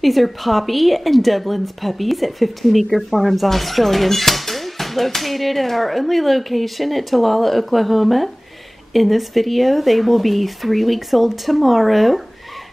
These are Poppy and Dublin's puppies at 15 Acre Farms Australian Shepherds, located at our only location at Talala, Oklahoma. In this video, they will be three weeks old tomorrow.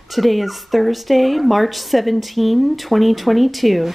Today is Thursday, March 17, 2022.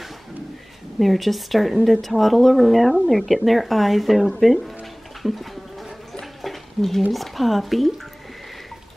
They're just starting to toddle around. They're getting their eyes open. and here's Poppy.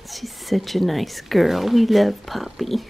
She's such a nice girl. We love Poppy.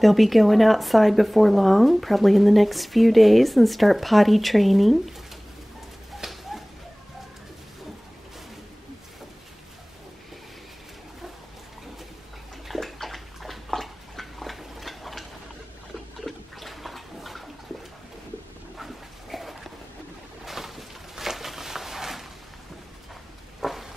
They'll be going outside before long, probably in the next few days, and start potty training.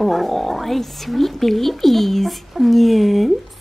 Oh, sweet babies. Yes.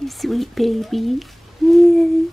you sweet baby. Yes.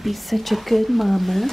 Poppy's such a good mama.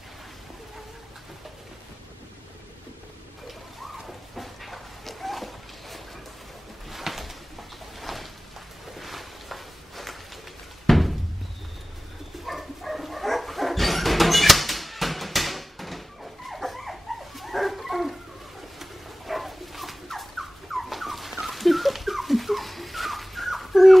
Where are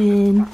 going?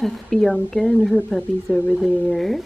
That's Bianca and her puppies over there.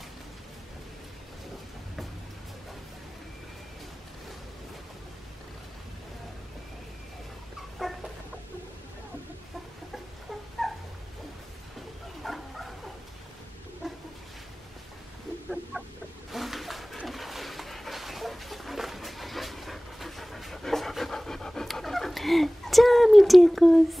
Tummy tickles.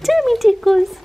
Tummy tickles.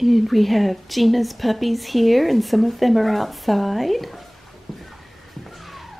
And we have Gina's puppies here, and some of them are outside.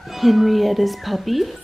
Henrietta's puppies.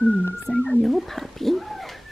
Here's our little puppy.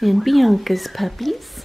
And Bianca's puppies.